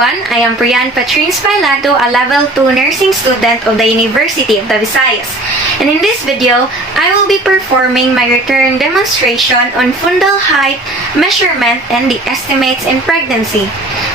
everyone, I am Preiane Patrine Spilado, a level 2 nursing student of the University of the Visayas. And in this video, I will be performing my return demonstration on fundal height measurement and the estimates in pregnancy.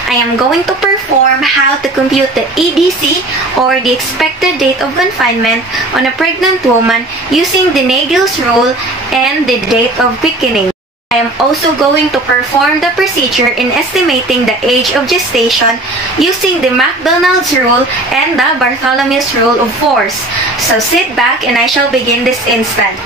I am going to perform how to compute the EDC or the expected date of confinement on a pregnant woman using the Naegele's rule and the date of quickening. I am also going to perform the procedure in estimating the age of gestation using the McDonald's rule and the Bartholomew's rule of fourths. So sit back and I shall begin this instant.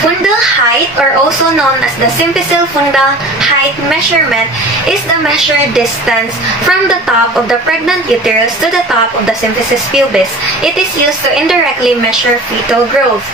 Fundal height, or also known as the symphysis fundal height measurement, is the measured distance from the top of the pregnant uterus to the top of the symphysis pubis. It is used to indirectly measure fetal growth.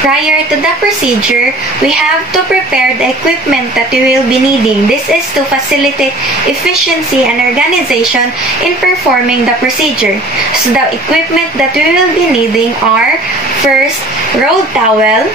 Prior to the procedure, we have to prepare the equipment that we will be needing. This is to facilitate efficiency and organization in performing the procedure. So the equipment that we will be needing are first, rolled towel,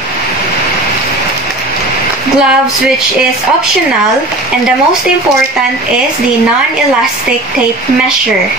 gloves which is optional, and the most important is the non-elastic tape measure.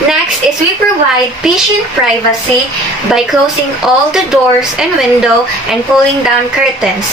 Next is we provide patient privacy by closing all the doors and window and pulling down curtains.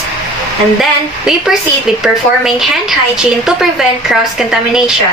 And then, we proceed with performing hand hygiene to prevent cross-contamination.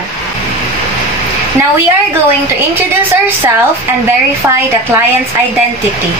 Now we are going to introduce ourselves and verify the client's identity.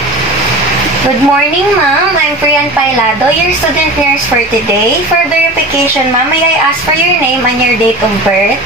Good morning, ma'am. I'm Preiane Paylado, your student nurse for today. For verification, ma'am, may I ask for your name and your date of birth?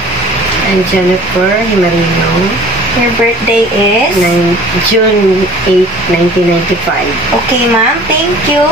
I'm Jennifer Himarino. Your birthday is? Nine, June 8, 1995. Okay, ma'am. Thank you.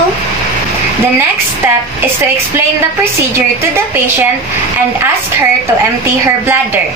The next step is to explain the procedure to the patient and ask her to empty her bladder.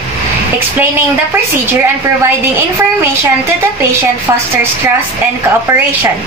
Explaining the procedure and providing information to the patient fosters trust and cooperation.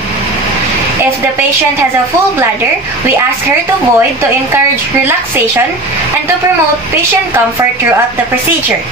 If the patient has a full bladder, we ask her to void to encourage relaxation and to promote patient comfort throughout the procedure.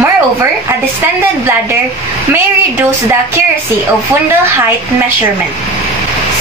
Moreover, a distended bladder may reduce the accuracy of fundal height measurement.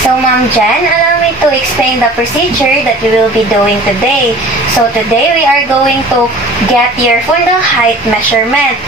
So, Ma'am Jen, allow me to explain the procedure that we will be doing today. So, today we are going to get your fundal height measurement.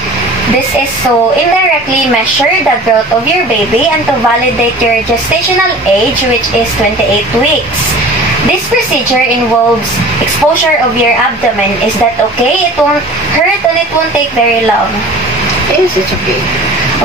This is to indirectly measure the growth of your baby and to validate your gestational age, which is 28 weeks. This procedure involves exposure of your abdomen. Is that okay? It won't hurt and it won't take very long. Yes, it's okay.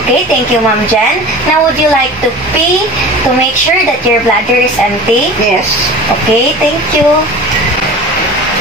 Okay, thank you, Ma'am Jen. Now, would you like to pee to make sure that your bladder is empty? Yes. Okay, thank you.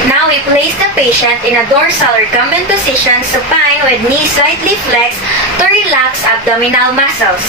Now, we place the patient in a dorsal recumbent position supine with knees slightly flexed to relax abdominal muscles.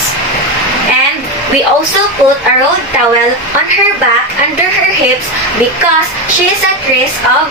We also put a rolled towel on her back under her hips because she is at risk of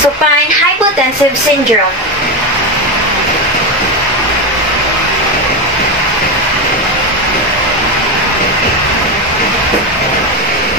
supine hypotensive syndrome.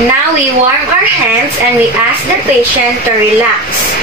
Now we warm our hands and we ask the patient to relax.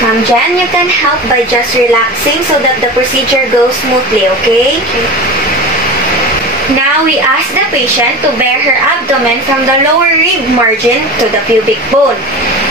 Ma'am Jen, you can help by just relaxing so that the procedure goes smoothly, okay? Now we ask the patient to bear her abdomen from the lower rib margin to the pubic bone.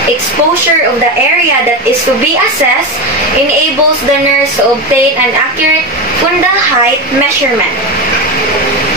Exposure of the area that is to be assessed enables the nurse to obtain an accurate fundal height measurement.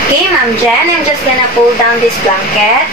Okay, Ma'am Jen, I'm just gonna pull down this blanket.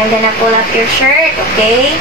I'm gonna pull up your shirt, okay?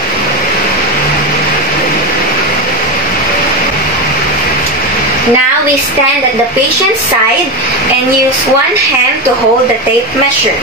Now we stand at the patient's side and use one hand to hold the tape measure.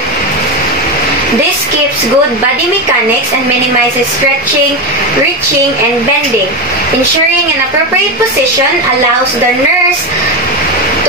This keeps good body mechanics and minimizes stretching, reaching, and bending. Ensuring an appropriate position allows the nurse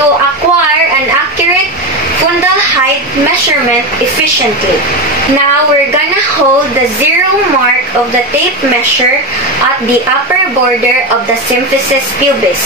to acquire an accurate fundal height measurement efficiently. Now we're gonna hold the zero mark of the tape measure at the upper border of the symphysis pubis.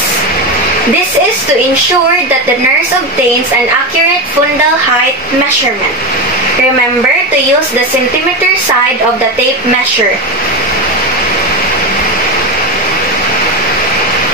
This is to ensure that the nurse obtains an accurate fundal height measurement. Remember to use the centimeter side of the tape measure.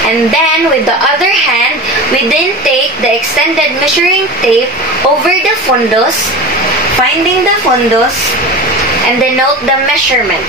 And then, with the other hand, we then take the extended measuring tape over the fundus, finding the fundus, and denote the measurement.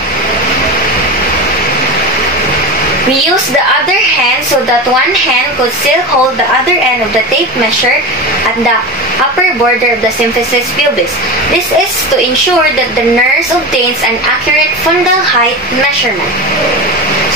We use the other hand so that one hand could still hold the other end of the tape measure at the upper border of the symphysis pubis. This is to ensure that the nurse obtains an accurate fundal height measurement.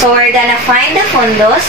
So we're gonna find the fundus,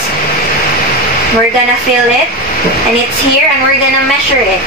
we're gonna feel it, and it's here, and we're gonna measure it.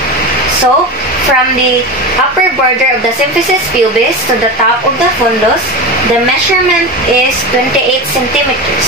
So, from the upper border of the symphysis pubis to the top of the fundus, the measurement is 28 centimeters.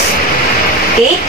Okay?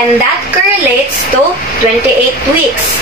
And that correlates to 28 weeks.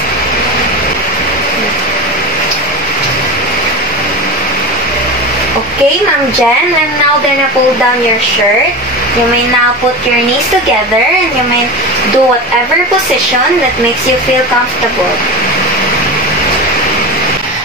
Okay, Ma'am Jen, I'm now gonna pull down your shirt. You may now put your knees together and you may do whatever position that makes you feel comfortable.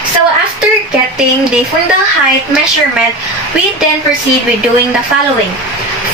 So getting the fundal height measurement, we then proceed with doing the following.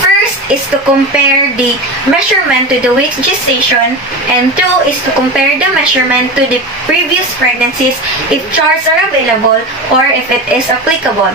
First is to compare the measurement to the week's gestation and two is to compare the measurement to the previous pregnancies if charts are available or if it is applicable.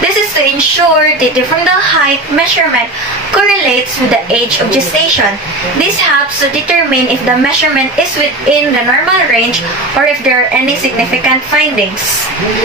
This is to ensure the fundal height measurement correlates with the age of gestation. This helps to determine if the measurement is within the normal range or if there are any significant findings.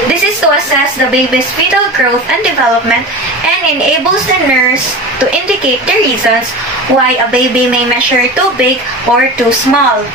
This is to assess the baby's fetal growth and development and enables the nurse to indicate the reasons why a baby may measure too big or too small.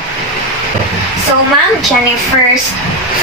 So, Ma'am Jennifer's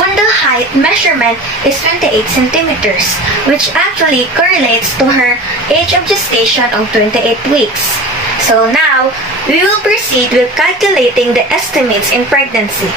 fundal height measurement is 28 centimeters, which actually correlates to her age of gestation of 28 weeks. So now, we will proceed with calculating the estimates in pregnancy.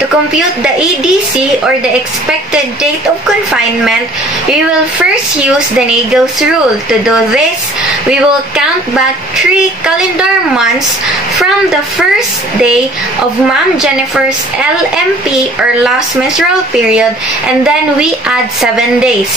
To compute the EDC or the expected date of confinement, we will first use the Naegele's rule. To do this, we will count back three calendar months from the first day of Mom Jennifer's LMP or last menstrual period and then we add seven days.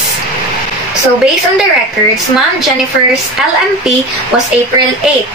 So based on the records, Mom Jennifer's LMP was April 8.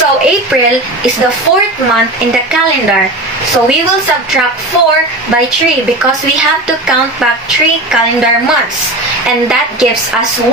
So April is the fourth month in the calendar. So we will subtract 4 by 3 because we have to count back 3 calendar months. And that gives us 1.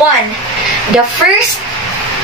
The first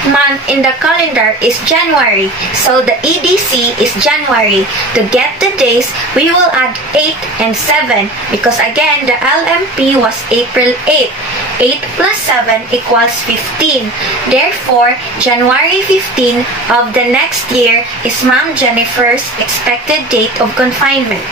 month in the calendar is January. So the EDC is January. To get the days, we will add 8 and 7 because again, the LMP was April 8. 8 plus 7 equals 15. Therefore, January 15 of the next year is Mom Jennifer's expected date of confinement.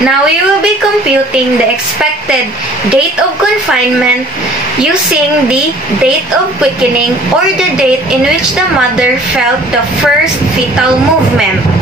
Now we will be computing the expected date of confinement using the date of quickening or the date in which the mother felt the first fetal movement.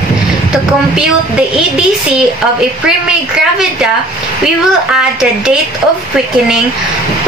To compute the EDC of a primi gravida, we will add the date of quickening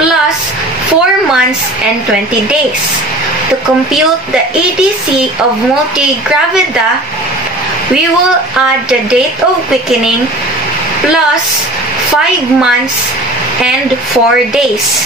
plus 4 months and 20 days. To compute the EDC of multigravida, we will add the date of quickening plus 5 months and 4 days.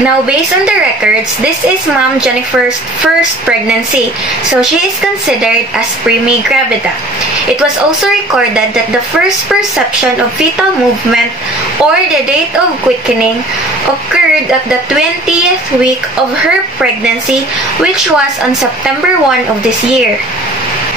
Now, based on the records, this is Mom Jennifer's first pregnancy, so she is considered as primi gravida. It was also recorded that the first perception of fetal movement or the date of quickening occurred at the 20th week of her pregnancy, which was on September 1 of this year.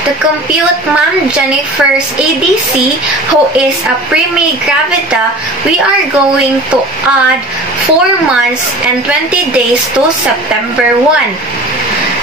To compute Ma'am Jennifer's EDC, who is a primi gravida, we are going to add 4 months and 20 days to September 1.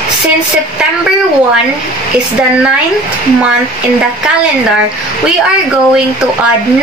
Since September 1 is the ninth month in the calendar, we are going to add 9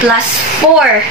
plus 4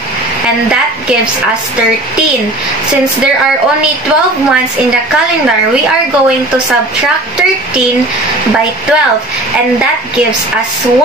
and that gives us 13. Since there are only 12 months in the calendar, we are going to subtract 13 by 12 and that gives us 1.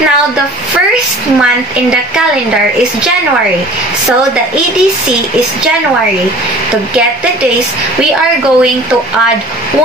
Now, the first month in the calendar is January, so the EDC is January. To get the days, we are going to add 1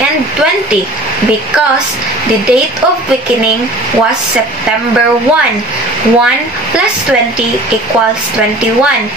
and 20 because the date of beginning was September 1. 1 plus 20 equals 21.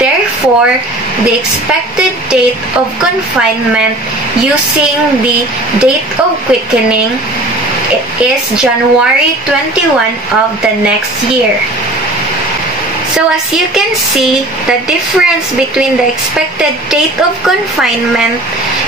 Therefore, the expected date of confinement using the date of quickening is January 21 of the next year. So as you can see, the difference between the expected date of confinement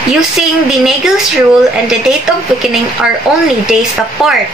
using the Naegele's rule and the date of quickening are only days apart.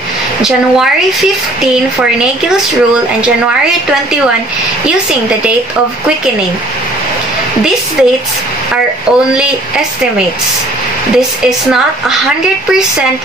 January 15 for Naegele's rule and January 21 using the date of quickening. These dates are only estimates. This is not 100%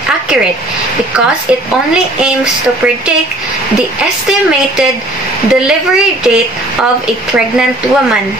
accurate because it only aims to predict the estimated delivery date of a pregnant woman.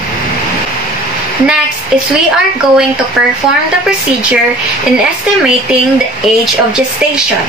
Next is we are going to perform the procedure in estimating the age of gestation.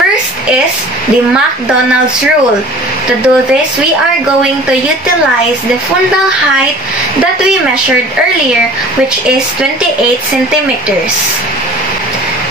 First is the McDonald's rule. To do this, we are going to utilize the fundal height that we measured earlier, which is 28 centimeters.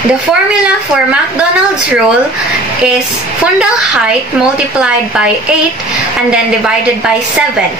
The formula for McDonald's rule is fundal height multiplied by 8 and then divided by 7.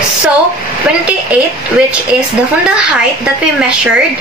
So, 28, which is the fundal height that we measured,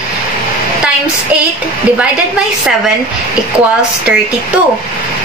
times 8 divided by 7 equals 32.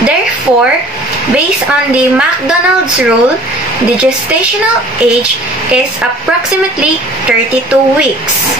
Therefore, based on the McDonald's rule, the gestational age is approximately 32 weeks.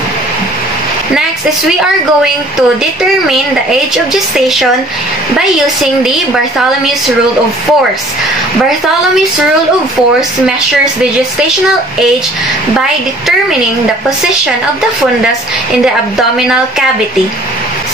Next is we are going to determine the age of gestation by using the Bartholomew's Rule of Force. Bartholomew's Rule of Force measures the gestational age by determining the position of the fundus in the abdominal cavity.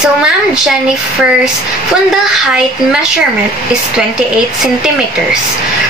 So, Ma'am Jennifer's fundal height measurement is 28 centimeters.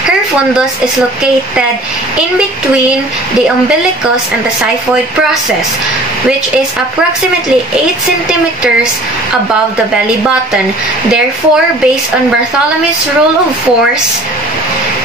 Her fundus is located in between the umbilicus and the xiphoid process, which is approximately 8 centimeters above the belly button. Therefore, based on Bartholomew's rule of force,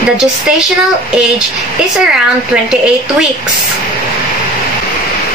the gestational age is around 28 weeks.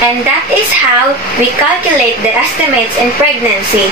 And that is how we calculate the estimates in pregnancy.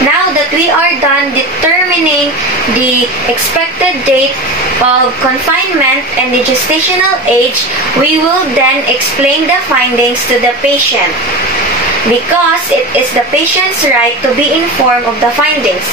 Now that we are done determining the expected date of confinement and the gestational age, we will then explain the findings to the patient because it is the patient's right to be informed of the findings.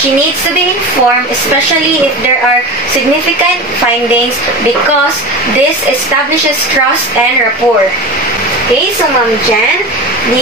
She needs to be informed, especially if there are significant findings, because this establishes trust and rapport. Okay, so Ma'am Jen,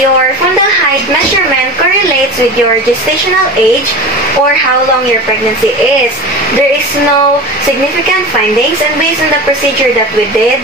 your fundal height measurement correlates with your gestational age or how long your pregnancy is. There is no significant findings and based on the procedure that we did,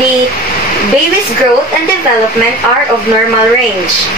the baby's growth and development are of normal range.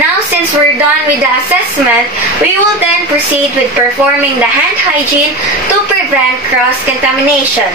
Now, since we're done with the assessment, we will then proceed with performing the hand hygiene to prevent cross-contamination.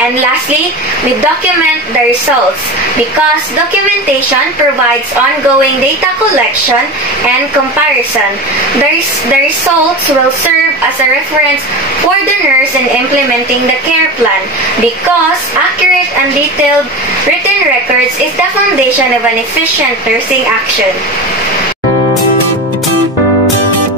And lastly, we document the results because documentation provides ongoing data collection and comparison. The, res- the results will serve as a reference for the nurse in implementing the care plan because accurate and detailed written records is the foundation of an efficient nursing action.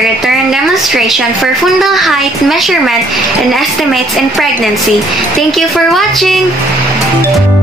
Return demonstration for fundal height measurement and estimates in pregnancy. Thank you for watching!